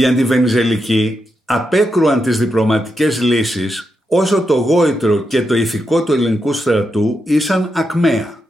Οι αντιβενιζελικοί απέκρουαν τις διπλωματικές λύσεις όσο το γόητρο και το ηθικό του ελληνικού στρατού ήσαν ακμαία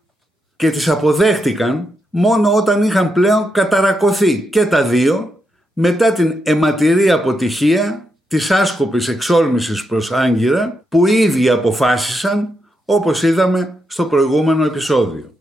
και τις αποδέχτηκαν μόνο όταν είχαν πλέον καταρακωθεί και τα δύο μετά την αιματηρή αποτυχία της άσκοπης εξόρμησης προς Άγκυρα που ήδη αποφάσισαν όπως είδαμε στο προηγούμενο επεισόδιο.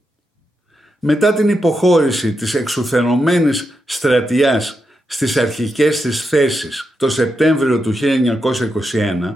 Μετά την υποχώρηση της εξουθενωμένης στρατιάς στις αρχικές της θέσεις το Σεπτέμβριο του 1921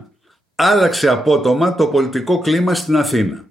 άλλαξε απότομα το πολιτικό κλίμα στην Αθήνα.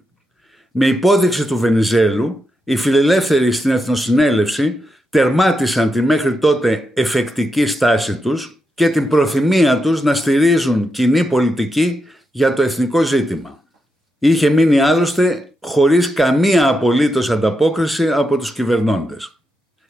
Με υπόδειξη του Βενιζέλου, οι φιλελεύθεροι στην Εθνοσυνέλευση τερμάτισαν τη μέχρι τότε εφεκτική στάση τους και την προθυμία τους να στηρίζουν κοινή πολιτική για το εθνικό ζήτημα. Είχε μείνει άλλωστε χωρίς καμία απολύτως ανταπόκριση από τους κυβερνώντες.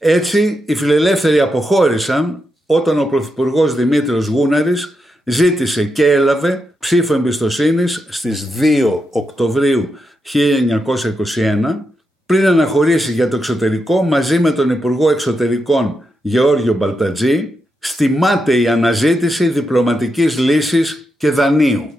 Έτσι, οι φιλελεύθεροι αποχώρησαν όταν ο Πρωθυπουργός Δημήτριος Γούναρης ζήτησε και έλαβε ψήφο εμπιστοσύνης στις 2 Οκτωβρίου 1921 πριν αναχωρήσει για το εξωτερικό μαζί με τον Υπουργό Εξωτερικών Γεώργιο Μπαλτατζή στη μάταιη αναζήτηση διπλωματικής λύσης και δανείου.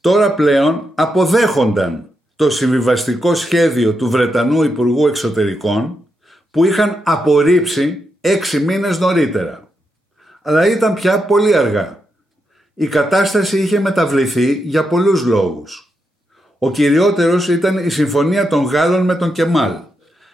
Τώρα πλέον αποδέχονταν το συμβιβαστικό σχέδιο του Βρετανού Υπουργού Εξωτερικών που είχαν απορρίψει έξι μήνες νωρίτερα. Αλλά ήταν πια πολύ αργά. Η κατάσταση είχε μεταβληθεί για πολλούς λόγους. Ο κυριότερος ήταν η συμφωνία των Γάλλων με τον Κεμάλ.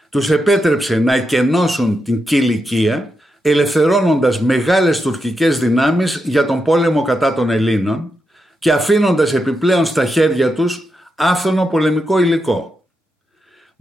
Τους επέτρεψε να εκενώσουν την Κιλικία ελευθερώνοντας μεγάλες τουρκικές δυνάμεις για τον πόλεμο κατά των Ελλήνων και αφήνοντας επιπλέον στα χέρια τους άφθονο πολεμικό υλικό.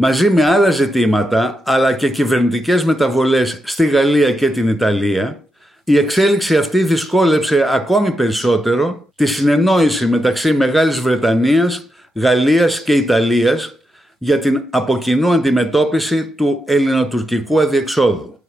Μαζί με άλλα ζητήματα, αλλά και κυβερνητικές μεταβολές στη Γαλλία και την Ιταλία, η εξέλιξη αυτή δυσκόλεψε ακόμη περισσότερο τη συνεννόηση μεταξύ Μεγάλης Βρετανίας, Γαλλίας και Ιταλίας για την αποκοινού αντιμετώπιση του ελληνοτουρκικού αδιεξόδου.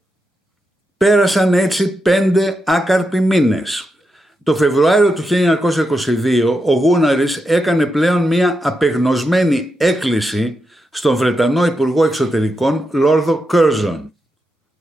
Πέρασαν έτσι πέντε άκαρποι μήνες. Το Φεβρουάριο του 1922 ο Γούναρης έκανε πλέον μια απεγνωσμένη έκκληση στον Βρετανό Υπουργό Εξωτερικών Λόρδο Κέρζον.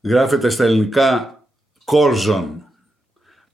Γράφεται στα ελληνικά Κόρζον.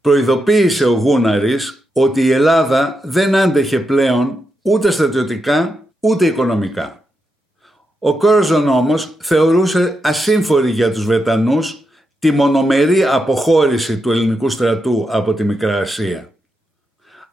Προειδοποίησε ο Γούναρης ότι η Ελλάδα δεν άντεχε πλέον ούτε στρατιωτικά ούτε οικονομικά. Ο Κόρζον όμως θεωρούσε ασύμφορη για τους Βρετανούς τη μονομερή αποχώρηση του ελληνικού στρατού από τη Μικρά Ασία.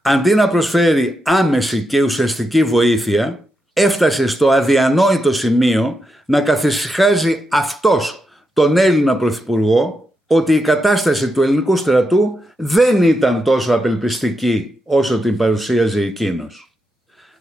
Αντί να προσφέρει άμεση και ουσιαστική βοήθεια, έφτασε στο αδιανόητο σημείο να καθησυχάζει αυτός τον Έλληνα Πρωθυπουργό ότι η κατάσταση του ελληνικού στρατού δεν ήταν τόσο απελπιστική όσο την παρουσίαζε εκείνος.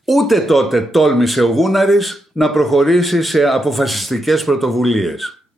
Ούτε τότε τόλμησε ο Γούναρης να προχωρήσει σε αποφασιστικές πρωτοβουλίες.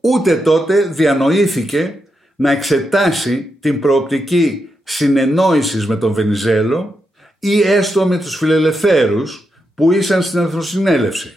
Ούτε τότε διανοήθηκε να εξετάσει την προοπτική συνεννόησης με τον Βενιζέλο ή έστω με τους φιλελευθέρους που ήσαν στην Εθνοσυνέλευση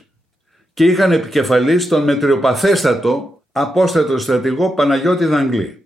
και είχαν επικεφαλής τον μετριοπαθέστατο απόστατο στρατηγό Παναγιώτη Δαγκλή.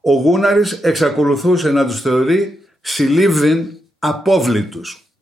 Ο Γούναρης εξακολουθούσε να τους θεωρεί συλλήβδιν απόβλητους.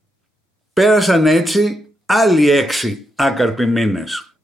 Πέρασαν έτσι άλλοι έξι άκαρποι μήνες.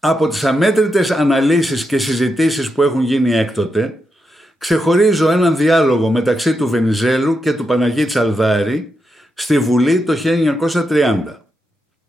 Από τις αμέτρητες αναλύσεις και συζητήσεις που έχουν γίνει έκτοτε, ξεχωρίζω έναν διάλογο μεταξύ του Βενιζέλου και του Παναγί Τσαλδάρη στη Βουλή το 1930.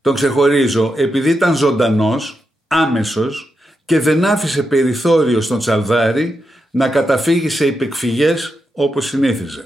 Τον ξεχωρίζω επειδή ήταν ζωντανός, άμεσος και δεν άφησε περιθώριο στον Τσαλδάρη να καταφύγει σε υπεκφυγές όπως συνήθιζε.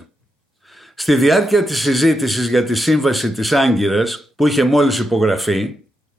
Στη διάρκεια της συζήτησης για τη σύμβαση της Άγκυρας που είχε μόλις υπογραφεί,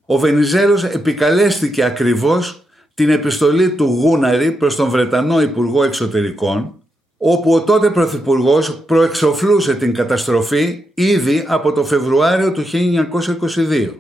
ο Βενιζέλος επικαλέστηκε ακριβώς την επιστολή του Γούναρη προς τον Βρετανό Υπουργό Εξωτερικών, όπου ο τότε Πρωθυπουργός προεξοφλούσε την καταστροφή ήδη από το Φεβρουάριο του 1922.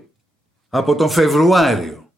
Από τον Φεβρουάριο.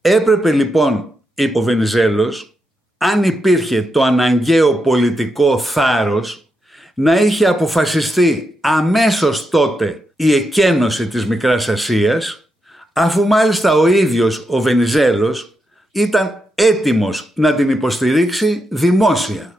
Έπρεπε λοιπόν, είπε ο Βενιζέλος, αν υπήρχε το αναγκαίο πολιτικό θάρρος, να είχε αποφασιστεί αμέσως τότε η εκένωση της Μικράς Ασίας, αφού μάλιστα ο ίδιος ο Βενιζέλος ήταν έτοιμος να την υποστηρίξει δημόσια.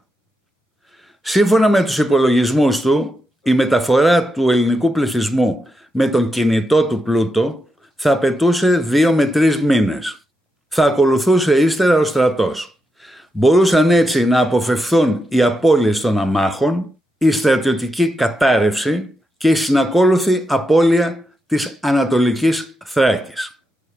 Σύμφωνα με τους υπολογισμούς του, η μεταφορά του ελληνικού πληθυσμού με τον κινητό του πλούτο θα απαιτούσε δύο με τρεις μήνες. Θα ακολουθούσε ύστερα ο στρατός. Μπορούσαν έτσι να αποφευθούν οι απώλειες των αμάχων, η στρατιωτική κατάρρευση και η συνακόλουθη απώλεια της Ανατολικής Θράκης.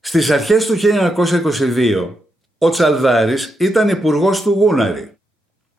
Στις αρχές του 1922, ο Τσαλδάρης ήταν υπουργός του Γούναρη,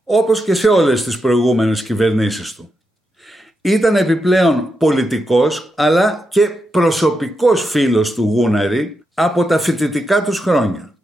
όπως και σε όλες τις προηγούμενες κυβερνήσεις του. Ήταν επιπλέον πολιτικός, αλλά και προσωπικός φίλος του Γούναρη από τα φοιτητικά τους χρόνια.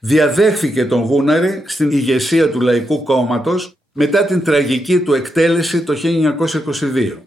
Διαδέχθηκε τον Γούναρη στην ηγεσία του Λαϊκού Κόμματος μετά την τραγική του εκτέλεση το 1922.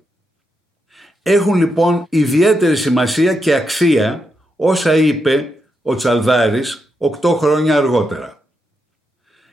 Έχουν λοιπόν ιδιαίτερη σημασία και αξία όσα είπε ο Τσαλδάρης 8 χρόνια αργότερα.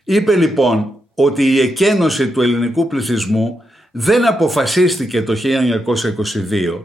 Είπε λοιπόν ότι η εκένωση του ελληνικού πληθυσμού δεν αποφασίστηκε το 1922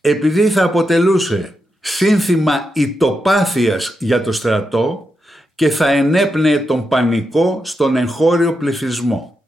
επειδή θα αποτελούσε σύνθημα ητοπάθειας για το στρατό και θα ενέπνεε τον πανικό στον εγχώριο πληθυσμό.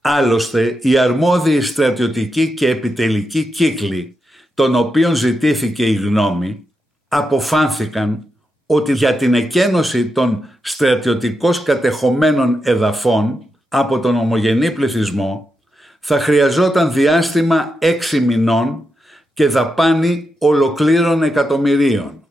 Άλλωστε, οι αρμόδιοι στρατιωτικοί και επιτελικοί κύκλοι, των οποίων ζητήθηκε η γνώμη, αποφάνθηκαν ότι για την εκένωση των στρατιωτικώς κατεχομένων εδαφών από τον ομογενή πληθυσμό θα χρειαζόταν διάστημα έξι μηνών και δαπάνη ολοκλήρων εκατομμυρίων.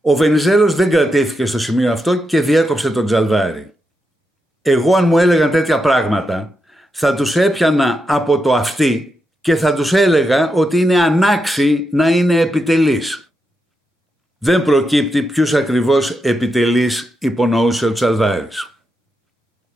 Ο Βενιζέλος δεν κρατήθηκε στο σημείο αυτό και διέκοψε τον Τζαλδάρη. Εγώ αν μου έλεγαν τέτοια πράγματα θα τους έπιανα από το αυτί και θα τους έλεγα ότι είναι ανάξι να είναι επιτελής. Δεν προκύπτει ποιους ακριβώς επιτελείς υπονοούσε ο Τσαλδάρης.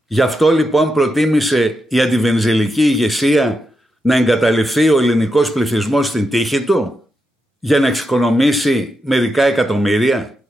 Γι' αυτό λοιπόν προτίμησε η αντιβενζελική ηγεσία να εγκαταλειφθεί ο ελληνικός πληθυσμός στην τύχη του για να εξοικονομήσει μερικά εκατομμύρια.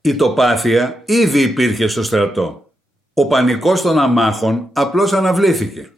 Η τοπάθεια ήδη υπήρχε στο στρατό. Ο πανικός των αμάχων απλώς αναβλήθηκε.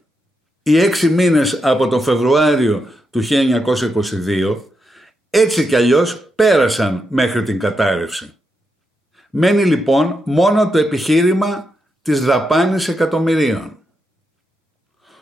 Οι έξι μήνες από τον Φεβρουάριο του 1922 έτσι κι αλλιώς πέρασαν μέχρι την κατάρρευση. Μένει λοιπόν μόνο το επιχείρημα της δαπάνης εκατομμυρίων.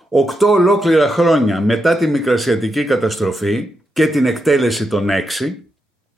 Οκτώ ολόκληρα χρόνια μετά τη μικρασιατική καταστροφή και την εκτέλεση των έξι,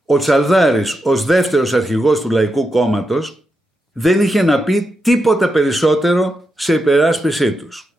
ο Τσαλδάρης ως δεύτερος αρχηγός του Λαϊκού Κόμματος δεν είχε να πει τίποτα περισσότερο σε υπεράσπιση τους.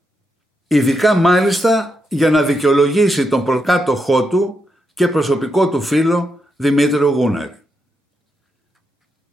Ειδικά μάλιστα για να δικαιολογήσει τον προκάτοχό του και προσωπικό του φίλο Δημήτριο Γούναρη.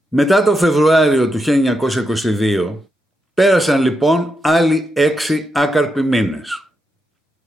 Μετά το Φεβρουάριο του 1922 πέρασαν λοιπόν άλλοι έξι άκαρποι μήνες.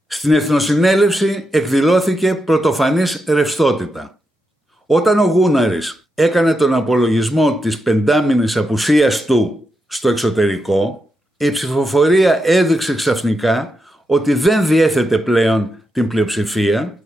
Στην Εθνοσυνέλευση εκδηλώθηκε πρωτοφανής ρευστότητα. Όταν ο Γούναρης έκανε τον απολογισμό της πεντάμινης απουσίας του στο εξωτερικό, η ψηφοφορία έδειξε ξαφνικά ότι δεν διέθετε πλέον την πλειοψηφία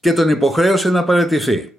και τον υποχρέωσε να παρατηθεί.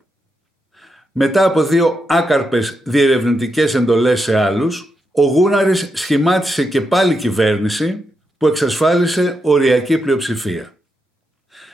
Μετά από δύο άκαρπες διερευνητικές εντολές σε άλλους, ο Γούναρης σχημάτισε και πάλι κυβέρνηση που εξασφάλισε οριακή πλειοψηφία.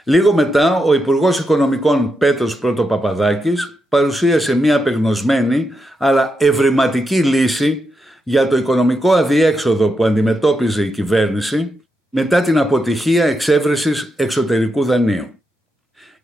Λίγο μετά, ο Υπουργός Οικονομικών Πέτρος Πρωτοπαπαδάκης παρουσίασε μια απεγνωσμένη αλλά ευρηματική λύση για το οικονομικό αδιέξοδο που αντιμετώπιζε η κυβέρνηση μετά την αποτυχία εξέβρεσης εξωτερικού δανείου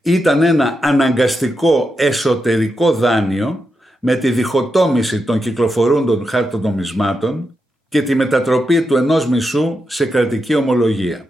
ήταν ένα αναγκαστικό εσωτερικό δάνειο με τη διχοτόμηση των κυκλοφορούντων χαρτονομισμάτων και τη μετατροπή του ενός μισού σε κρατική ομολογία.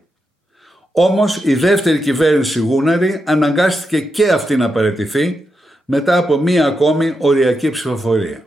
Όμως η δεύτερη κυβέρνηση Γούναρη αναγκάστηκε και αυτή να παραιτηθεί μετά από μία ακόμη οριακή ψηφοφορία.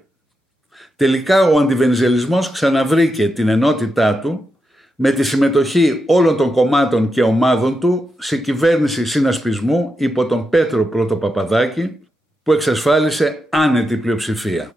Τελικά ο αντιβενιζελισμός ξαναβρήκε την ενότητά του με τη συμμετοχή όλων των κομμάτων και ομάδων του σε κυβέρνηση συνασπισμού υπό τον Πέτρο Πρώτο Παπαδάκη που εξασφάλισε άνετη πλειοψηφία.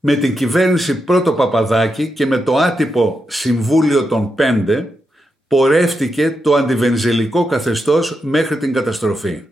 Με την κυβέρνηση Πρώτο Παπαδάκη και με το άτυπο Συμβούλιο των Πέντε πορεύτηκε το αντιβενιζελικό καθεστώς μέχρι την καταστροφή.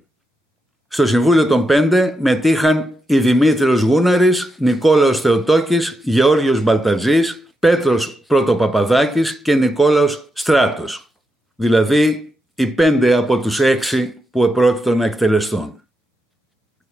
Στο Συμβούλιο των Πέντε μετήχαν οι Δημήτριος Γούναρης, Νικόλαος Θεοτόκης, Γεώργιος Μπαλτατζής, Πέτρος Πρωτοπαπαδάκης και Νικόλαος Στράτος. Δηλαδή οι πέντε από τους έξι που επρόκειτο να εκτελεστούν.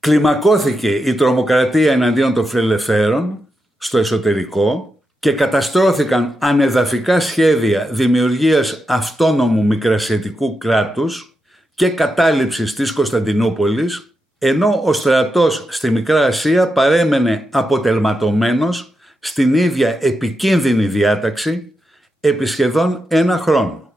Κλιμακώθηκε η τρομοκρατία εναντίον των φιλελευθέρων στο εσωτερικό και καταστρώθηκαν ανεδαφικά σχέδια δημιουργίας αυτόνομου μικρασιατικού κράτους και κατάληψης της Κωνσταντινούπολης, ενώ ο στρατός στη Μικρά Ασία παρέμενε αποτελματωμένος στην ίδια επικίνδυνη διάταξη επί σχεδόν ένα χρόνο.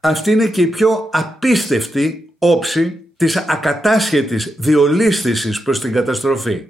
Αυτή είναι και η πιο απίστευτη όψη της ακατάσχετης διολίσθησης προς την καταστροφή.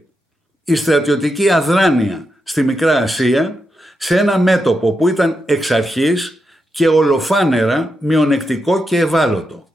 Η στρατιωτική αδράνεια στη Μικρά Ασία σε ένα μέτωπο που ήταν εξ αρχής και ολοφάνερα μειονεκτικό και ευάλωτο.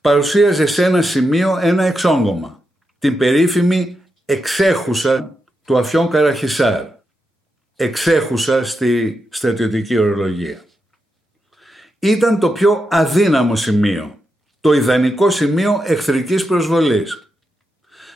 Παρουσίαζε σε ένα σημείο ένα εξόγκωμα, την περίφημη εξέχουσα του Αφιόν Καραχισάρ, εξέχουσα στη στρατιωτική ορολογία. Ήταν το πιο αδύναμο σημείο, το ιδανικό σημείο εχθρικής προσβολής.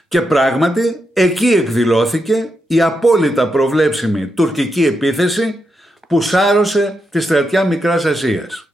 Και πράγματι εκεί εκδηλώθηκε η απόλυτα προβλέψιμη τουρκική επίθεση που σάρωσε τη στρατιά Μικράς Ασίας.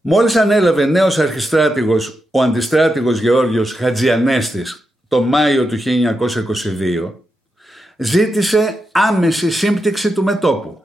Μόλις ανέλαβε νέος αρχιστράτηγος ο αντιστράτηγος Γεώργιος Χατζιανέστης το Μάιο του 1922 ζήτησε άμεση σύμπτυξη του μετόπου.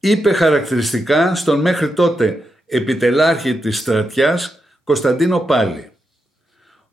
Είπε χαρακτηριστικά στον μέχρι τότε επιτελάρχη της στρατιάς Κωνσταντίνο Πάλι.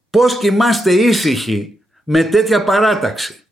Πώς κοιμάστε ήσυχοι με τέτοια παράταξη,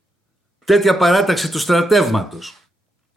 τέτοια παράταξη του στρατεύματος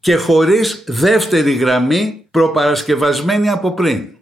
και χωρίς δεύτερη γραμμή προπαρασκευασμένη από πριν.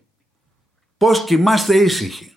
Πώς κοιμάστε ήσυχοι.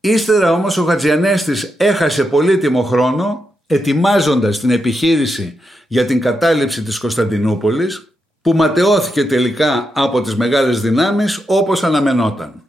Ύστερα όμως ο Χατζιανέστης έχασε πολύτιμο χρόνο ετοιμάζοντας την επιχείρηση για την κατάληψη της Κωνσταντινούπολης που ματαιώθηκε τελικά από τις μεγάλες δυνάμεις όπως αναμενόταν.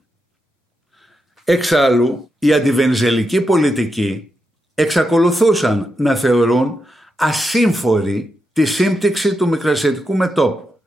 Εξάλλου, οι αντιβενζελικοί πολιτικοί εξακολουθούσαν να θεωρούν ασύμφορη τη σύμπτυξη του μικρασιατικού μετόπου.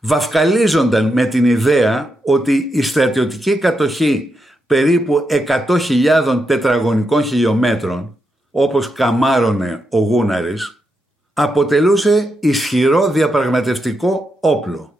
Βαφκαλίζονταν με την ιδέα ότι η στρατιωτική κατοχή περίπου 100.000 τετραγωνικών χιλιόμετρων όπως καμάρωνε ο Γούναρης, αποτελούσε ισχυρό διαπραγματευτικό όπλο.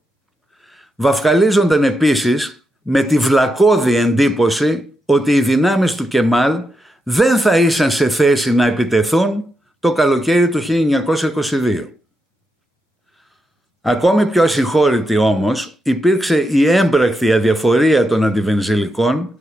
Βαφκαλίζονταν επίσης με τη βλακώδη εντύπωση ότι οι δυνάμεις του Κεμάλ δεν θα ήσαν σε θέση να επιτεθούν το καλοκαίρι του 1922. Ακόμη πιο ασυγχώρητη όμως υπήρξε η έμπρακτη αδιαφορία των αντιβενζελικών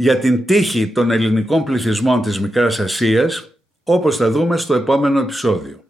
για την τύχη των ελληνικών πληθυσμών της Μικράς Ασίας, όπως θα δούμε στο επόμενο επεισόδιο.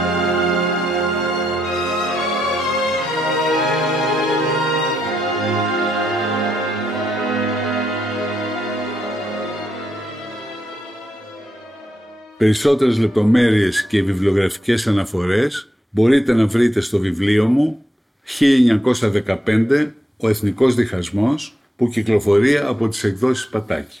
Περισσότερες λεπτομέρειες και βιβλιογραφικές αναφορές μπορείτε να βρείτε στο βιβλίο μου 1915 ο Εθνικός Διχασμός που κυκλοφορεί από τις εκδόσεις Πατάκη.